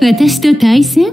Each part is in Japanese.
私と対戦？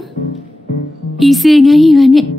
威勢がいいわね。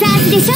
熱々でしょ？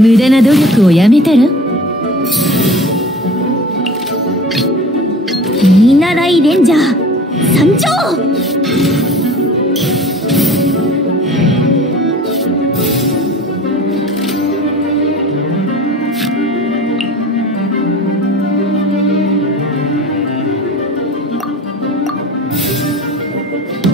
無駄な努力をやめたら？見習いレンジャー参上！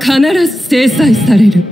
必ず制裁される。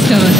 discovered.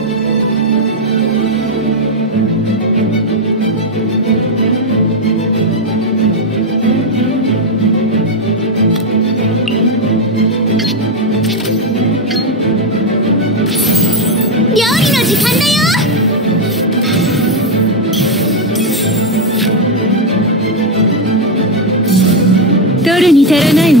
取るに足らないわ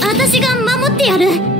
私が守ってやる。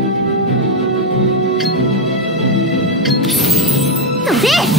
の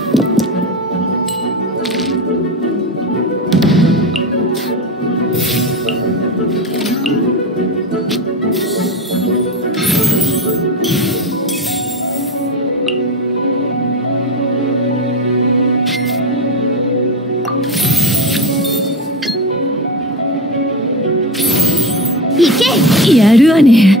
やるわね。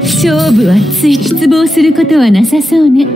勝負はつい失望することはなさそうね。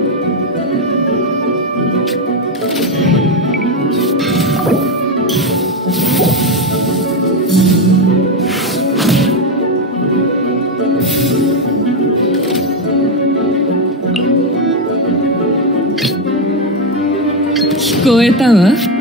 聞こえたわ。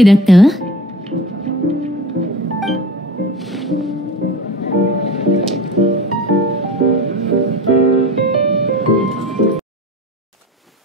事な一手だったわ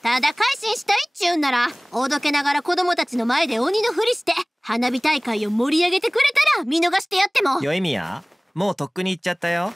ただ改心したいっちゅうんならおどけながら子供たちの前で鬼のふりして花火大会を盛り上げてくれたら見逃してやっても。よいみや。もうとっくに行っちゃったよ